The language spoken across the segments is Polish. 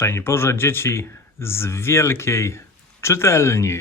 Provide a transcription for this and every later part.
Szczęść Boże, dzieci z wielkiej czytelni.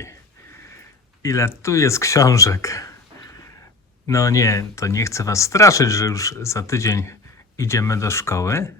Ile tu jest książek. No nie, to nie chcę was straszyć, że już za tydzień idziemy do szkoły,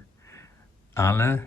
ale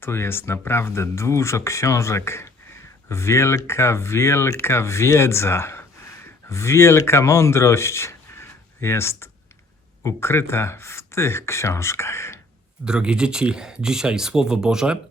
tu jest naprawdę dużo książek. Wielka, wielka wiedza, wielka mądrość jest ukryta w tych książkach. Drogie dzieci, dzisiaj Słowo Boże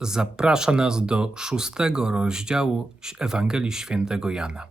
zaprasza nas do szóstego rozdziału Ewangelii Świętego Jana.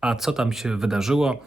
A co tam się wydarzyło?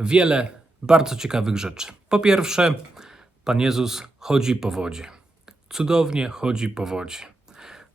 Wiele bardzo ciekawych rzeczy. Po pierwsze, Pan Jezus chodzi po wodzie. Cudownie chodzi po wodzie.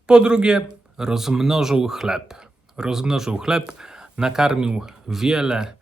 Po drugie, rozmnożył chleb. Rozmnożył chleb, nakarmił wiele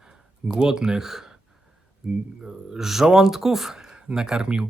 głodnych żołądków, nakarmił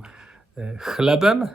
chlebem.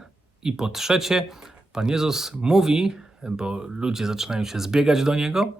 I po trzecie, Pan Jezus mówi, bo ludzie zaczynają się zbiegać do niego,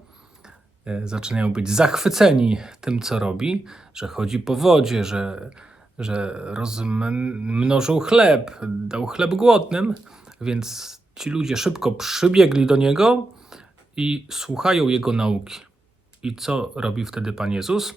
e, zaczynają być zachwyceni tym, co robi, że chodzi po wodzie, że, że rozmnożył chleb, dał chleb głodnym, więc ci ludzie szybko przybiegli do niego i słuchają jego nauki. I co robi wtedy Pan Jezus?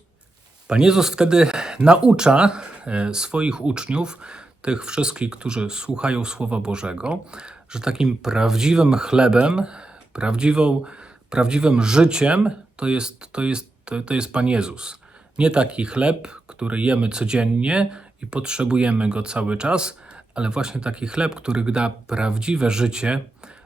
Pan Jezus wtedy naucza e, swoich uczniów, tych wszystkich, którzy słuchają Słowa Bożego, że takim prawdziwym chlebem, prawdziwą, prawdziwym życiem to jest, to, jest, to, jest Pan Jezus. Nie taki chleb, który jemy codziennie i potrzebujemy go cały czas, ale właśnie taki chleb, który da prawdziwe życie,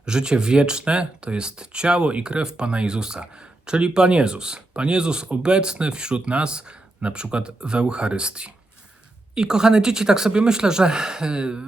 życie wieczne, to jest ciało i krew Pana Jezusa, czyli Pan Jezus. Pan Jezus obecny wśród nas, na przykład w Eucharystii. I kochane dzieci, tak sobie myślę, że e,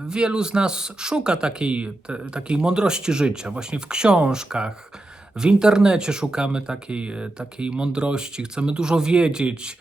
wielu z nas szuka takiej, te, takiej mądrości życia, właśnie w książkach, w internecie szukamy takiej, e, takiej mądrości, chcemy dużo wiedzieć,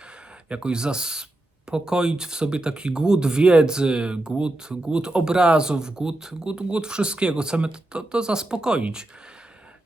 jakoś zaspokoić w sobie taki głód wiedzy, głód, głód obrazów, głód, głód, głód wszystkiego, chcemy to, to, to zaspokoić.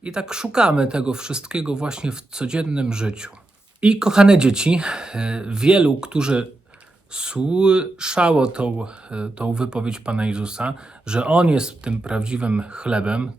I tak szukamy tego wszystkiego właśnie w codziennym życiu. I kochane dzieci, e, wielu, którzy słyszało tą, e, tą wypowiedź Pana Jezusa, że On jest tym prawdziwym chlebem,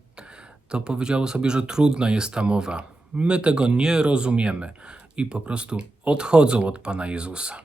to powiedziało sobie, że trudna jest ta mowa. My tego nie rozumiemy i po prostu odchodzą od Pana Jezusa.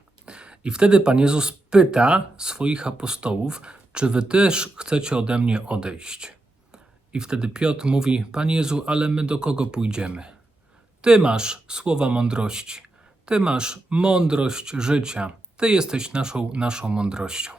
I wtedy Pan Jezus pyta swoich apostołów, czy wy też chcecie ode mnie odejść? I wtedy Piotr mówi: Panie Jezu, ale my do kogo pójdziemy? Ty masz słowa mądrości, ty masz mądrość życia, ty jesteś naszą, naszą mądrością.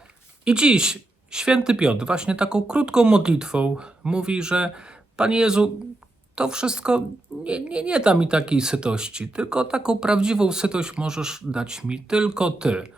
I dziś święty Piotr, właśnie taką krótką modlitwą, mówi, że Panie Jezu, to wszystko nie, nie, nie da mi takiej sytości, tylko taką prawdziwą sytość możesz dać mi tylko Ty.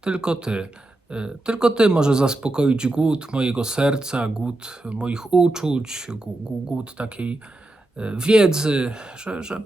Tylko Ty. Y, Tylko Ty może zaspokoić głód mojego serca, głód moich uczuć, głód, takiej y, wiedzy, że, że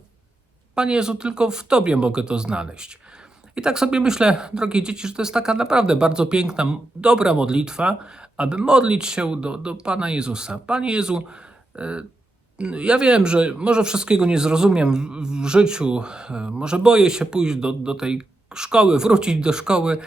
Panie Jezu, tylko w Tobie mogę to znaleźć. I tak sobie myślę, drogie dzieci, że to jest taka naprawdę bardzo piękna, dobra modlitwa, aby modlić się do, do Pana Jezusa. Panie Jezu, y, ja wiem, że może wszystkiego nie zrozumiem w- życiu, y, może boję się pójść do, do tej szkoły, wrócić do szkoły,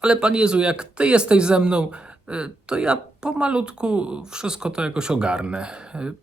ale Panie Jezu, jak Ty jesteś ze mną, y, to ja pomalutku wszystko to jakoś ogarnę.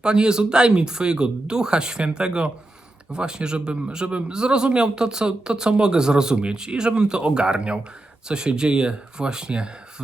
Panie Jezu, daj mi Twojego Ducha Świętego, właśnie żebym, żebym zrozumiał to co, to, co mogę zrozumieć i żebym to ogarniał, co się dzieje właśnie w,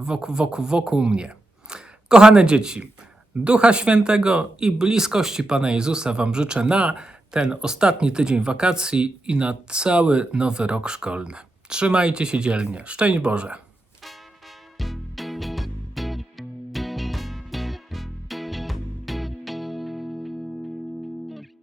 wokół, wokół, wokół mnie. Kochane dzieci, Ducha Świętego i bliskości Pana Jezusa Wam życzę na ten ostatni tydzień wakacji i na cały nowy rok szkolny. Trzymajcie się dzielnie. Szczęść Boże!